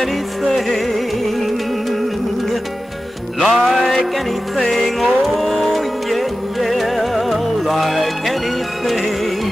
anything, like anything, oh yeah, yeah, like anything.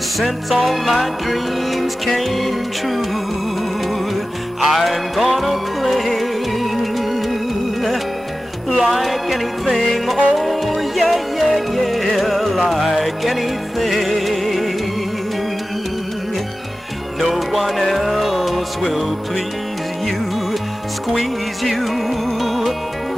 Since all my dreams came true, I'm gonna play. like anything, oh yeah, yeah, yeah, like anything. No one else will please you, squeeze you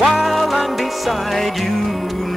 while I'm beside you.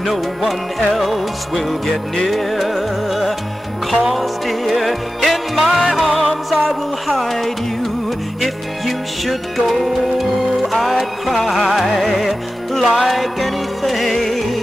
No one else will get near. Cause dear, in my arms I will hide you. If you should go, I'd cry like anything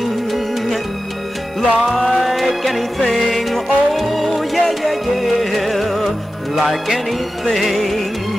like anything. Oh, yeah, yeah, yeah, like anything.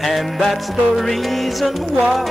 And that's the reason why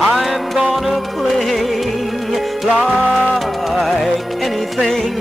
I'm gonna cling like anything.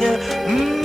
Mm,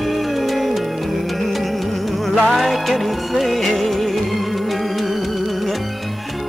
like anything.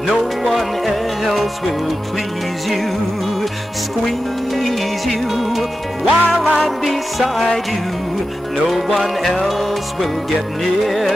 No one else will please you, squeeze you while Beside you. No one else will get near.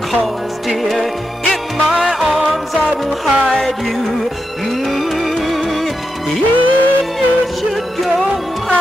Cause dear, in my arms I will hide you. Mm, if you should go,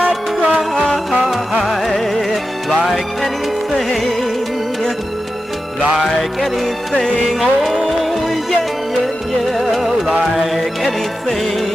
I'd cry like anything like anything. Oh, yeah, yeah, yeah, like anything.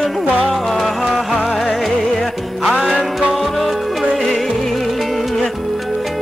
Reason why I'm gonna cling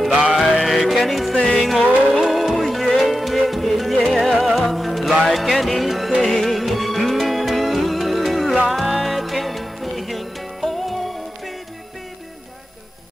like anything. Oh, yeah, yeah, yeah, like anything. Mm,